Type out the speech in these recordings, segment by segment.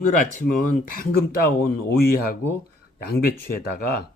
오늘 아침은 방금 따온 오이하고 양배추에다가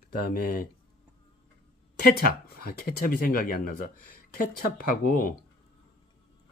그 다음에 케찹. 아, 케찹이 생각이 안 나서. 케찹하고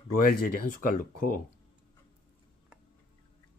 로얄 젤리 한 숟갈 넣고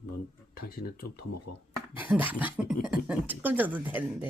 넌 당신은 좀 더 먹어. 나만 조금 줘도 되는데.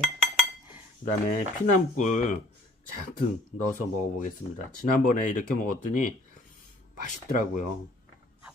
그 다음에 피나물꿀 잔뜩 넣어서 먹어보겠습니다. 지난번에 이렇게 먹었더니 맛있더라고요. 아,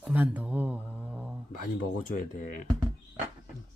그만 넣어. 많이 먹어줘야 돼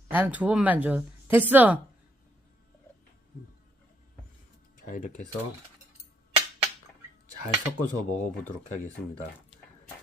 나는 두 번만 줘. 됐어. 자 이렇게 해서 잘 섞어서 먹어보도록 하겠습니다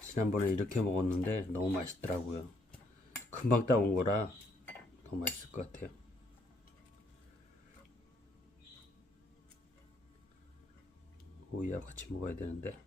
지난번에 이렇게 먹었는데 너무 맛있더라고요 금방 따온 거라 더 맛있을 것 같아요 오이하고 같이 먹어야 되는데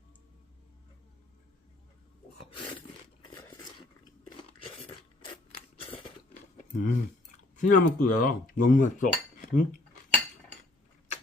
음 시나먹고요 너무 맛있어. 응?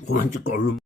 그만 찍고 얼른.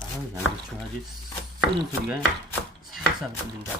아 양배추 아주 쓰는 소리가 살살 들린다.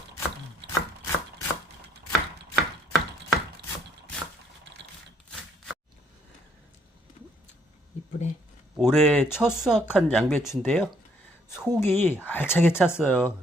이쁘네. 올해 첫 수확한 양배추인데요. 속이 알차게 찼어요.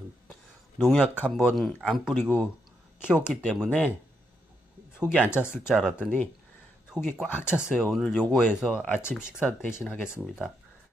농약 한번 안 뿌리고 키웠기 때문에 속이 안 찼을 줄 알았더니 속이 꽉 찼어요. 오늘 요거해서 아침 식사 대신 하겠습니다